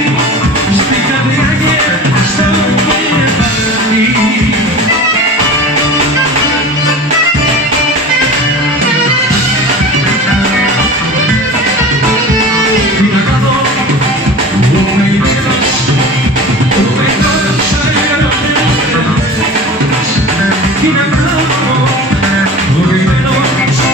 you.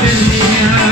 Deus,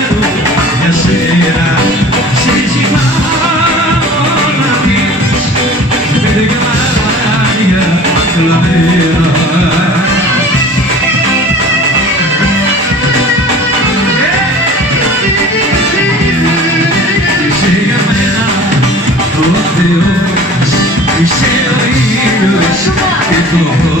Come.